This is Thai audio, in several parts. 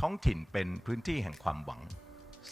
ท้องถิ่นเป็นพื้นที่แห่งความหวัง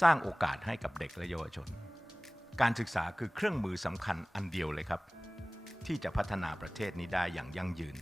สร้างโอกาสให้กับเด็กและเยาวชน การศึกษาคือเครื่องมือสำคัญอันเดียวเลยครับ ที่จะพัฒนาประเทศนี้ได้อย่างยั่งยืน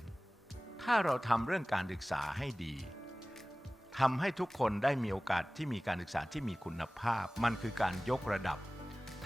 ถ้าเราทำเรื่องการศึกษาให้ดีทำให้ทุกคนได้มีโอกาสที่มีการศึกษาที่มีคุณภาพ มันคือการยกระดับ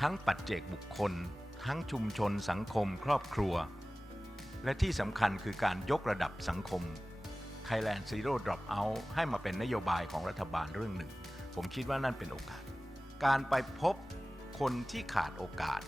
ทั้งปัจเจกบุคคล ทั้งชุมชน สังคม ครอบครัว และที่สำคัญคือการยกระดับสังคม Thailand Zero Dropout ให้มาเป็นนโยบายของรัฐบาลเรื่องหนึ่ง ผมคิดว่านั่นเป็นโอกาส การไปพบคนที่ขาดโอกาส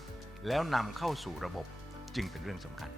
แล้วนำเข้าสู่ระบบจึงเป็นเรื่องสำคัญ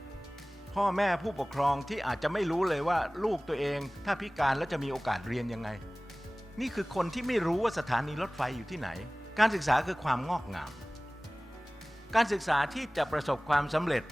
พ่อแม่ผู้ปกครองที่อาจจะไม่รู้เลยว่าลูกตัวเองถ้าพิการแล้วจะมีโอกาสเรียนยังไง นี่คือคนที่ไม่รู้ว่าสถานีรถไฟอยู่ที่ไหน การศึกษาคือความงอกงาม การศึกษาที่จะประสบความสำเร็จ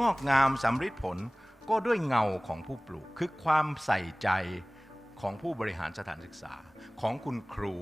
งอกงามสำฤทธิ์ผล ก็ด้วยเงาของผู้ปลูก คือความใส่ใจของผู้บริหารสถานศึกษา ของคุณครู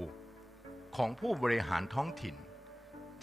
ของผู้บริหารท้องถิ่น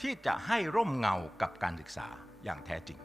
ที่จะให้ร่มเงากับการศึกษาอย่างแท้จริง